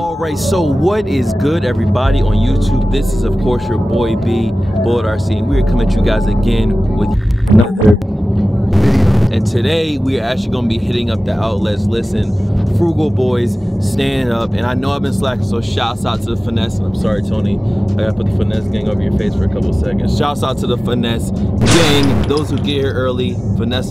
All right, so what is good, everybody on YouTube? This is, of course, your boy B, Bullet RC, and we are coming at you guys again with another video. And today, we are actually going to be hitting up the outlets. Listen, Frugal Boys, stand up. And I know I've been slacking, so shouts out to the Finesse. And I'm sorry, Tony, I gotta put the Finesse gang over your face for a couple seconds. Shouts out to the Finesse gang. Those who get here early, Finesse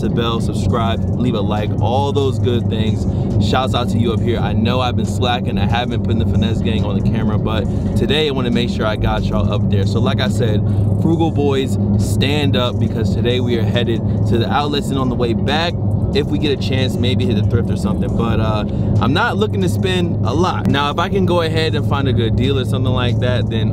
the bell, subscribe, leave a like, all those good things. Shouts out to you up here. I know I've been slacking. I haven't put the Finesse gang on the camera, but today I want to make sure I got y'all up there. So like I said, Frugal Boys, stand up because today we are headed to the outlets and on the way back, if we get a chance, maybe hit a thrift or something. But uh, I'm not looking to spend a lot. Now, if I can go ahead and find a good deal or something like that, then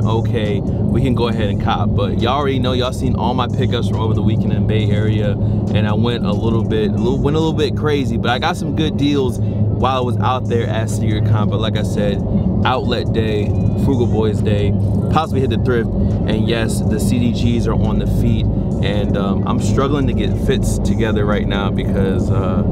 okay, we can go ahead and cop. But y'all already know, y'all seen all my pickups from over the weekend in Bay Area, and I went a little bit, went a little bit crazy. But I got some good deals while I was out there at SeerCon. But like I said, outlet day, Frugal Boys day, possibly hit the thrift. And yes, the CDGs are on the feet. And um, I'm struggling to get fits together right now because uh,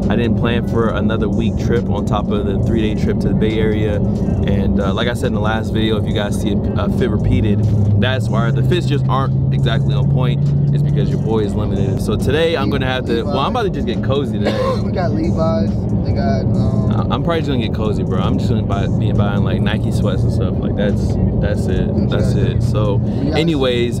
I didn't plan for another week trip on top of the three-day trip to the Bay Area. And uh, like I said in the last video if you guys see a, fit repeated that's why the fits just aren't exactly on point. It's because your boy is limited. So today I'm gonna have to well I'm about to just get cozy today. We got Levi's they got um, I'm probably just gonna get cozy bro I'm just gonna buy be buying like Nike sweats and stuff like that's that's it that's it so anyways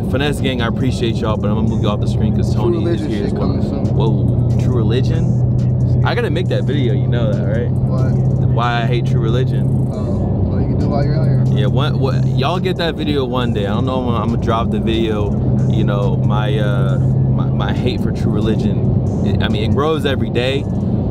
finesse gang I appreciate y'all but I'm gonna move you off the screen because Tony is here as well. Whoa, True Religion? I gotta make that video, you know that, right? What? Why I hate True Religion. Oh, well, you can do while you're out here. Yeah, what, what, y'all get that video one day. I don't know when I'm gonna drop the video, you know, my, uh, my, my hate for True Religion. It, I mean, it grows every day,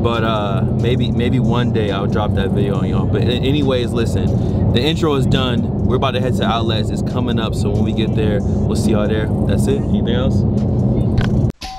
but uh, maybe maybe one day I'll drop that video on y'all. But anyways, listen, the intro is done. We're about to head to outlets. It's coming up. So when we get there we'll see y'all there. That's it. Anything else?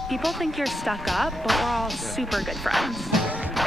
People think you're stuck up but we're all yeah. super good friends.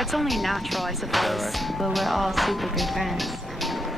It's only natural i suppose. Right. but we're all super good friends.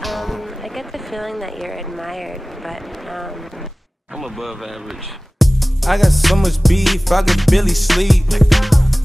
Um i get the feeling that you're admired but um i'm above average. I got so much beef i could barely sleep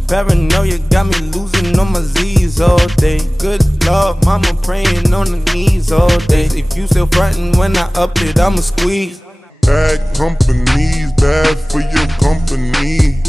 Paranoia got me losing on my Z's all day. Good Lord, mama praying on the knees all day. If you still frontin' when I up it, I'ma squeeze. Bad companies, bad for your company.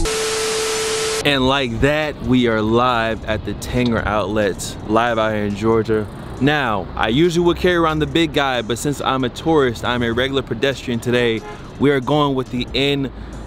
And like that, we are live at the Tanger Outlets, live out here in Georgia. Now, I usually would carry around the big guy, but since I'm a tourist, I'm a regular pedestrian today, we are going with the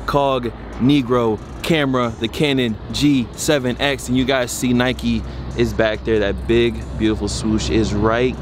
Incog Negro camera, the Canon G7X, and you guys see Nike is back there. That big, beautiful swoosh is right,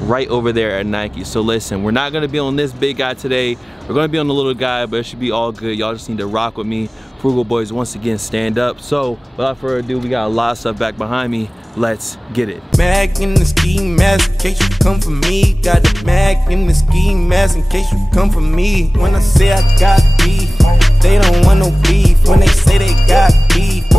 right over there at Nike. So listen, we're not gonna be on this big guy today. We're gonna be on the little guy, but it should be all good. Y'all just need to rock with me. Frugal Boys once again stand up. So without further ado, we got a lot of stuff back behind me. Let's get it. Mag in the ski mask in case you come for me. Got the mag in the ski mask in case you come for me. When I say I got beef, they don't want no beef. When they say they got beef,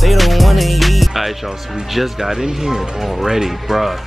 they don't wanna eat. Alright y'all, so we just got in here already, bruh.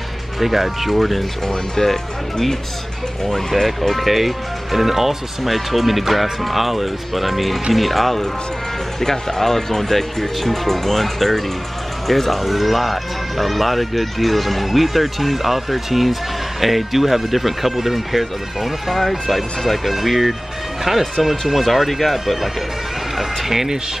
They got Jordans on deck, wheats on deck, okay. And then also somebody told me to grab some olives, but I mean, if you need olives, they got the olives on deck here too for 130 there's a lot, a lot of good deals. I mean, wheat 13s, olive 13s, and they do have a different couple different pairs of the bona fides. Like this is like a weird, kind of similar to ones I already got, but like a, a tannish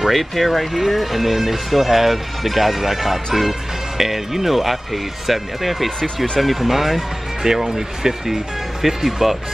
gray pair right here. And then they still have the guys that I caught too. And you know I paid 70. I think I paid 60 or 70 for mine. They are only 50, 50 bucks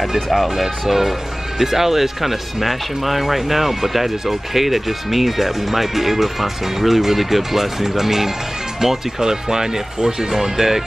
at this outlet. So this outlet is kind of smashing mine right now, but that is okay. That just means that we might be able to find some really, really good blessings. I mean, multicolored Flyknit forces on deck.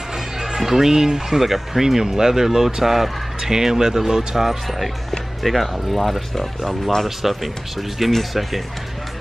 Green, seems like a premium leather low top, tan leather low tops. Like, they got a lot of stuff, a lot of stuff in here. So just give me a second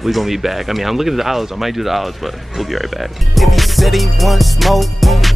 we gonna be back. I mean, I'm looking at the olives. I might do the olives, but we'll be right back. If he said he want smoke,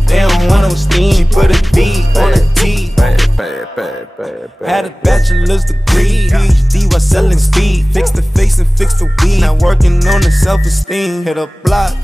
they don't want no steam. She put a B on a T. Bad, bad, bad, bad, bad. Had a bachelor's degree, PhD while selling speed. Fix the face and fix the weed. Now working on the self-esteem. Hit a block,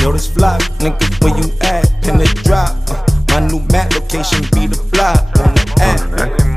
yo, this flock. Nigga, where you at? Pin the drop. Uh, my new map location be the block on the app.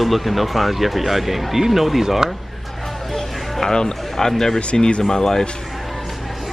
Still looking, no finds yet for y'all game. Do you even know what these are? I don't, I've never seen these in my life.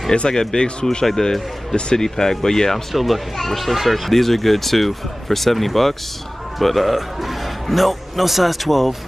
It's like a big swoosh like the, the city pack, but yeah, I'm still looking. We're still searching. These are good too for 70 bucks, but uh, no, no size 12.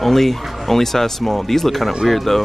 Only, only size small. These look kind of weird though.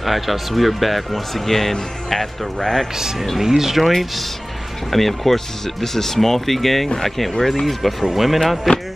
All right, y'all, so we are back once again at the racks and these joints. I mean, of course, this is, this is small feet gang. I can't wear these, but for women out there,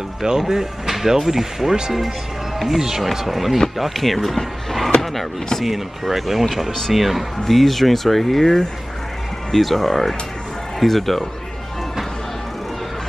the velvet, velvety forces, these joints, hold on, y'all can't really, y'all not really seeing them correctly. I want y'all to see them. These joints right here, these are hard. These are dope.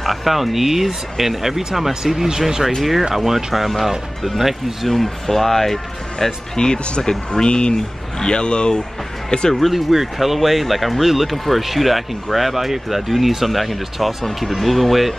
I found these, and every time I see these joints right here, I want to try them out. The Nike Zoom Fly SP, this is like a green, yellow, it's a really weird colorway. Like I'm really looking for a shoe that I can grab out here because I do need something that I can just toss on and keep it moving with.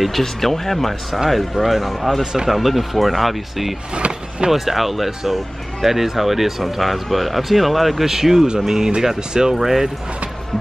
They just don't have my size, bro. And a lot of the stuff that I'm looking for, and obviously, you know, it's the outlet, so that is how it is sometimes. But I've seen a lot of good shoes. I mean, they got the Sail Red,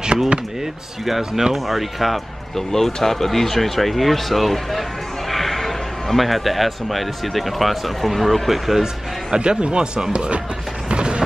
Jewel Mids. You guys know, I already copped the low top of these joints right here. So I might have to ask somebody to see if they can find something for me real quick because I definitely want something, but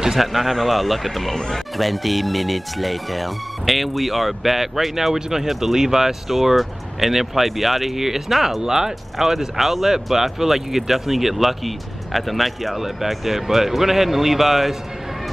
just not having a lot of luck at the moment. 20 minutes later. And we are back. Right now, we're just gonna hit the Levi's store and then probably be out of here. It's not a lot out at this outlet, but I feel like you could definitely get lucky at the Nike outlet back there. But we're gonna head into Levi's.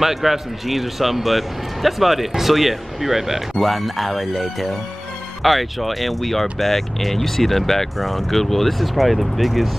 Might grab some jeans or something, but that's about it. So yeah, be right back. One hour later. All right, y'all, and we are back, and you see it in the background, Goodwill. This is probably the biggest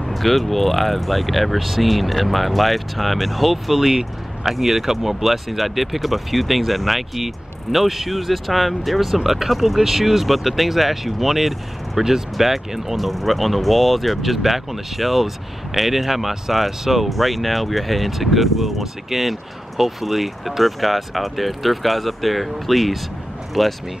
Goodwill I've like ever seen in my lifetime, and hopefully I can get a couple more blessings. I did pick up a few things at Nike. No shoes this time. There was some a couple good shoes, but the things I actually wanted were just back in on the on the walls. They're just back on the shelves, and it didn't have my size. So right now we are heading to Goodwill once again. Hopefully the thrift guys out there, thrift guys up there, please bless me,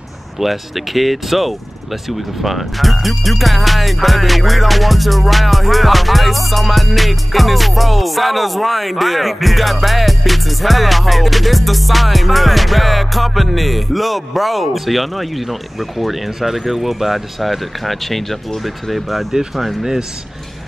bless the kids. So Let's see what we can find. You, you, you can't hang, baby. We don't want you around here. Ice on my neck in this froze. Santa's reindeer. You got bad bitches, hella hoes. It's the same here. Bad company, little bro. So y'all know I usually don't record inside the Goodwill, but I decided to kind of change up a little bit today. But I did find this,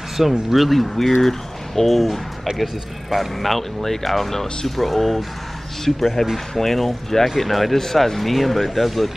some really weird old, I guess it's by Mountain Lake. I don't know, a super old, super heavy flannel jacket. Now it is size medium, but it does look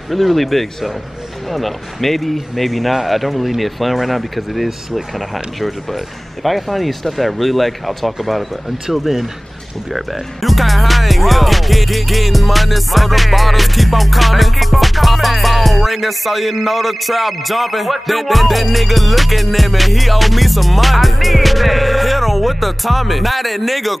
really, really big. So I don't know. Maybe, maybe not. I don't really need a flannel right now because it is slick, kind of hot in Georgia. But if I can find any stuff that I really like, I'll talk about it. But until then, we'll be right back. You can't hang here. Get, get, getting money, so money. the bottles keep on coming. Keep on coming. Phone ringing, so you know the trap jumping. That, that, that, nigga looking at me, he owe me some money. I need that. Hit him with the Tommy. Now that nigga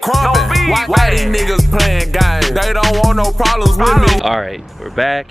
crumping. Why, why these niggas playing games? They don't want no problems with me. All right, we're back.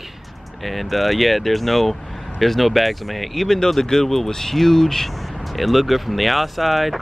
And uh, yeah, there's no there's no bags in my hand. Even though the Goodwill was huge, it looked good from the outside,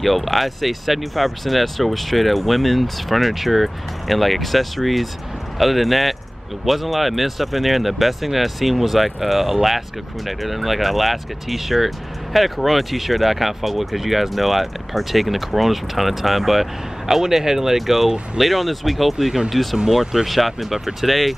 yo, I'd say 75% of that store was straight up women's furniture and like accessories. Other than that, it wasn't a lot of men's stuff in there and the best thing that I seen was like a Alaska crew neck. There's like an Alaska t-shirt. Had a Corona t-shirt that I kind of fuck with because you guys know I partake in the Coronas from time to time, but I went ahead and let it go. Later on this week, hopefully we can do some more thrift shopping, but for today,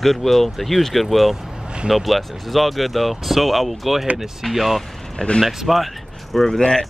Goodwill, the huge Goodwill, no blessings. It's all good though. So I will go ahead and see y'all at the next spot, wherever that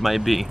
might be.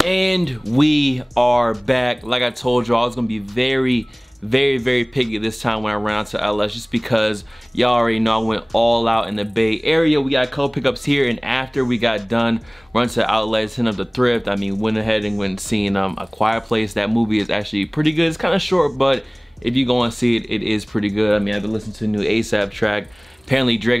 And we are back. Like I told you, I was gonna be very, very, very picky this time when I ran out to LS just because y'all already know I went all out in the Bay Area. We got a couple pickups here and after we got done, run to outlets, hit up the thrift. I mean, went ahead and went seeing um, A Quiet Place. That movie is actually pretty good. It's kind of short, but if you go and see it, it is pretty good. I mean, I've been listening to a new ASAP track. Apparently Drake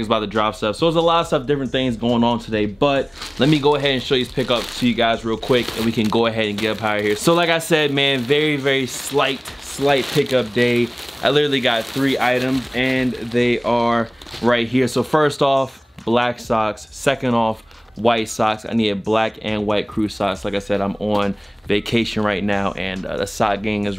is about to drop stuff. So there's a lot of stuff, different things going on today. But let me go ahead and show these pickups to you guys real quick and we can go ahead and get up higher here. So like I said, man, very, very slight, slight pickup day. I literally got three items and they are right here. So first off, black socks. Second off, white socks. I need black and white crew socks. Like I said, I'm on vacation right now and uh, the sock gang is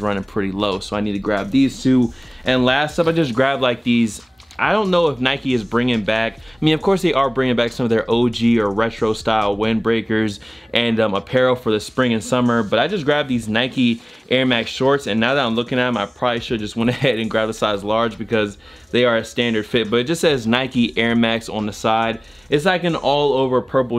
running pretty low. So I need to grab these two. And last up, I just grabbed like these I don't know if Nike is bringing back, I mean, of course they are bringing back some of their OG or retro style windbreakers and um, apparel for the spring and summer, but I just grabbed these Nike Air Max shorts and now that I'm looking at them, I probably should just went ahead and grab a size large because they are a standard fit, but it just says Nike Air Max on the side. It's like an all over purple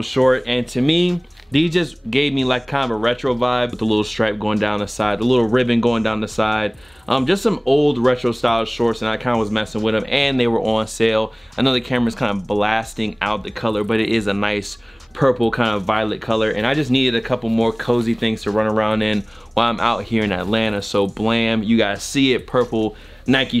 short and to me, these just gave me like kind of a retro vibe with the little stripe going down the side, the little ribbon going down the side. Um, just some old retro style shorts and I kind of was messing with them and they were on sale. I know the camera's kind of blasting out the color, but it is a nice purple kind of violet color and I just needed a couple more cozy things to run around in while I'm out here in Atlanta. So blam, you guys see it, purple Nike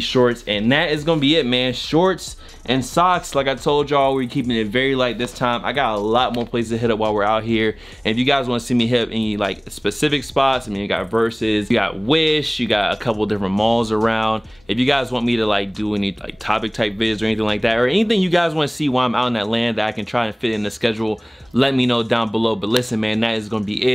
shorts and that is gonna be it man. Shorts and socks, like I told y'all, we're keeping it very light this time. I got a lot more places to hit up while we're out here. And if you guys wanna see me hit up any like specific spots, I mean, you got Versus, you got Wish, you got a couple different malls around. If you guys want me to like do any like topic type vids or anything like that, or anything you guys wanna see while I'm out in that land that I can try and fit in the schedule, let me know down below. But listen, man, that is gonna be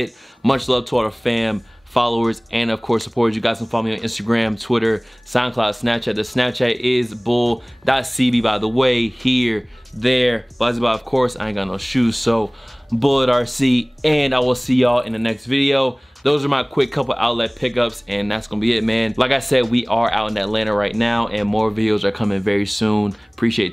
it. Much love to all the fam followers, and of course supporters. You guys can follow me on Instagram, Twitter, SoundCloud, Snapchat. The Snapchat is bull.cb by the way, here, there, but of course, I ain't got no shoes, so Bullet RC, and I will see y'all in the next video those are my quick couple outlet pickups and that's gonna be it man. Like i said we are out in atlanta right now and more videos are coming very soon. Appreciate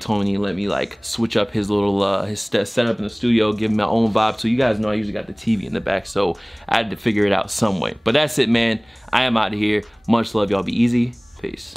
tony let me like switch up his little uh his setup in the studio give him my own vibe. So you guys know i usually got the tv in the back so i had to figure it out some way. But that's it man. I am out of here. Much love. Y'all be easy. Peace.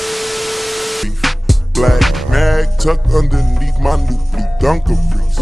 Black mag tucked underneath my new blue dunker freeze.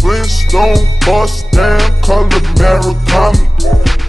Flintstone bust down, color Murakami.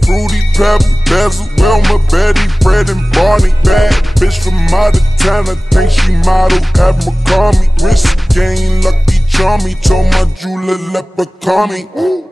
Fruity Pebble, Bezel, Wilma, Betty, Fred, and Barney. Bad bitch from out of town, I think she model at McCarmy. Wrist game, lucky charmy, told my jeweler, call me.